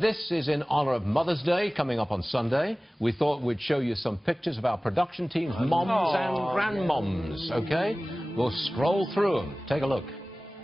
This is in honor of Mother's Day coming up on Sunday. We thought we'd show you some pictures of our production team's oh, moms and oh, grandmoms, okay? We'll scroll through them. Take a look.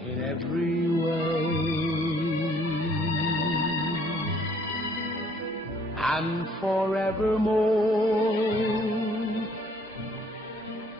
In every way. And forevermore.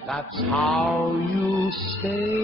That's how you stay.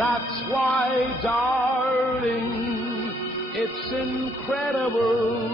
That's why, darling, it's incredible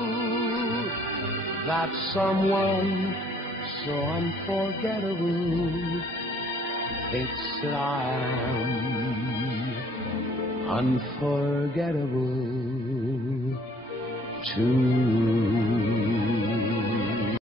that someone so unforgettable thinks that I'm unforgettable too.